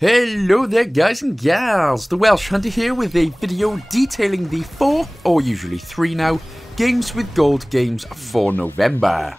Hello there guys and gals, the Welsh Hunter here with a video detailing the 4, or usually 3 now, Games with Gold games for November.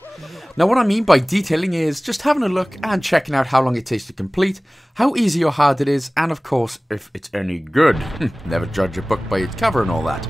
Now what I mean by detailing is just having a look and checking out how long it takes to complete, how easy or hard it is, and of course if it's any good. Never judge a book by its cover and all that.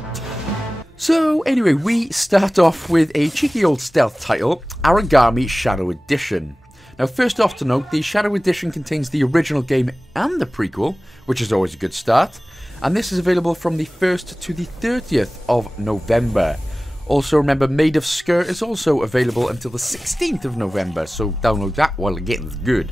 So anyway, we start off with a cheeky old stealth title, Aragami Shadow Edition. Now, first off to note, the Shadow Edition contains the original game and the prequel, which is always a good start, and this is available from the 1st to the 30th of November. Also, remember, Maid of Sker is also available until the 16th of November, so download that while it gets good.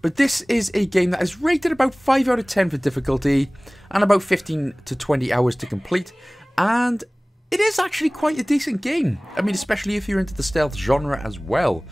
But this is a game that is rated about 5 out of 10 for difficulty, and about 15 to 20 hours to complete, and it is actually quite a decent game. I mean, especially if you're into the stealth genre as well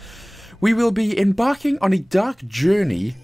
we will be embarking on a dark journey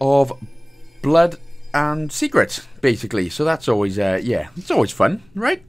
of blood and secrets, basically. So that's always, uh, yeah, it's always fun, right?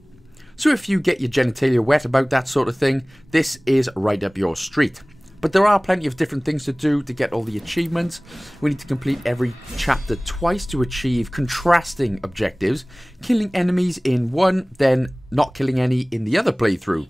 So if you get your genitalia wet about that sort of thing, this is right up your street. But there are plenty of different things to do to get all the achievements. We need to complete every chapter twice to achieve contrasting objectives, killing enemies in one, then not killing any in the other playthrough.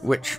Which,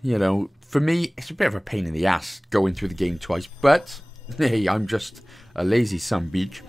you know, for me, it's a bit of a pain in the ass going through the game twice, but hey, I'm just a lazy some beach.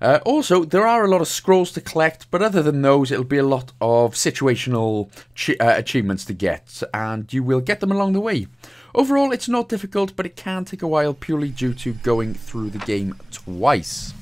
Uh, also, there are a lot of scrolls to collect, but other than those, it'll be a lot of situational uh, achievements to get, and you will get them along the way. Overall, it's not difficult, but it can take a while purely due to going through the game twice.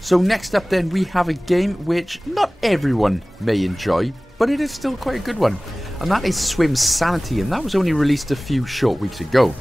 So next up then, we have a game which not everyone may enjoy, but it is still quite a good one. And that is Swimsanity, and that was only released a few short weeks ago.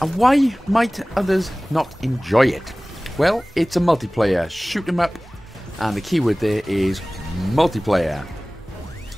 And why might others not enjoy it? Well, it's a multiplayer shoot 'em up, and the keyword there is multiplayer.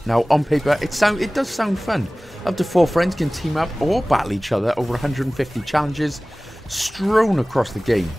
Now, on paper, it sound it does sound fun. Up to four friends can team up or battle each other over 150 challenges strewn across the game.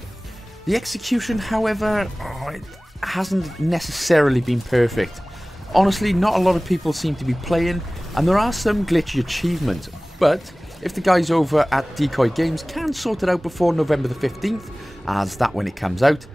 The execution, however, oh, it hasn't necessarily been perfect. Honestly, not a lot of people seem to be playing, and there are some glitchy achievements, but if the guys over at Decoy Games can sort it out before November the 15th, as that when it comes out,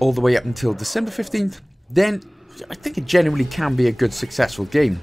all the way up until December 15th, then I think it genuinely can be a good successful game.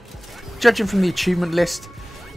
Judging from the achievement list,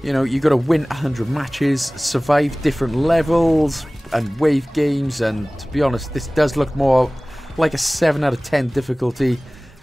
you know, you've got to win 100 matches, survive different levels and wave games, and to be honest, this does look more like a 7 out of 10 difficulty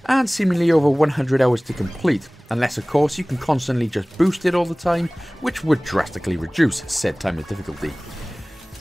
and seemingly over 100 hours to complete, unless of course you can constantly just boost it all the time, which would drastically reduce said time of difficulty.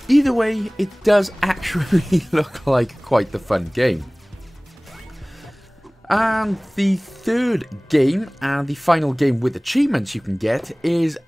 Either way, it does actually look like quite the fun game. And the third game, and the final game with achievements you can get, is...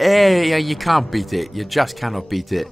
Eh, you can't beat it. You just cannot beat it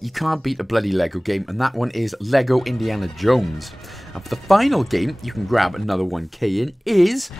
you can't beat a bloody Lego game, and that one is Lego Indiana Jones. And for the final game, you can grab another 1k in, is,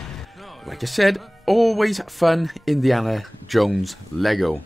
like I said, always fun Indiana Jones Lego.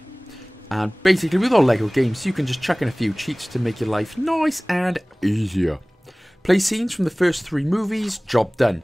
And basically, with all Lego games, you can just chuck in a few cheats to make your life nice and easier. Play scenes from the first three movies, job done.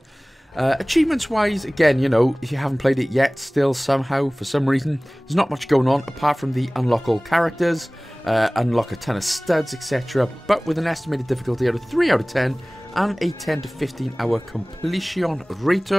Uh, achievements wise, again, you know, if you haven't played it yet, still somehow, for some reason, there's not much going on apart from the unlock all characters, uh, unlock a ton of studs, etc. But with an estimated difficulty out of 3 out of 10 and a 10 to 15 hour completion rate,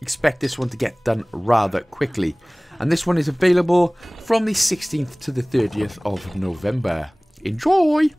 expect this one to get done rather quickly. And this one is available from the 16th to the 30th of November. Enjoy!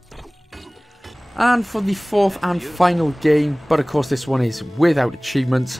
And for the fourth and final game, but of course this one is without achievements,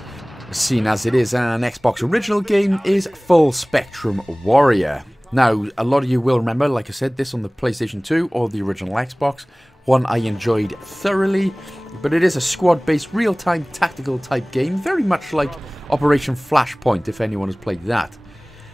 seen as it is an Xbox original game, is Full Spectrum Warrior. Now, a lot of you will remember, like I said, this on the PlayStation 2 or the original Xbox, one I enjoyed thoroughly, but it is a squad-based real-time tactical type game, very much like Operation Flashpoint if anyone has played that.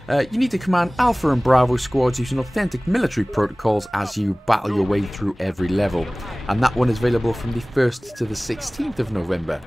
Uh, you need to command Alpha and Bravo squads using authentic military protocols as you battle your way through every level. And that one is available from the 1st to the 16th of November.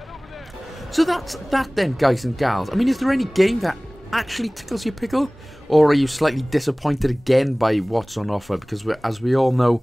So that's that then, guys and gals. I mean, is there any game that actually tickles your pickle? Or are you slightly disappointed again by what's on offer? Because as we all know,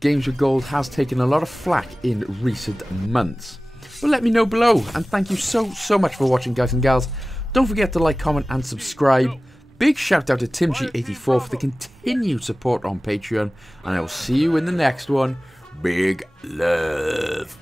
Games with Gold has taken a lot of flack in recent months. But let me know below, and thank you so, so much for watching, guys and gals. Don't forget to like, comment, and subscribe. Big shout out to TimG84 for the continued support on Patreon, and I will see you in the next one. Big love.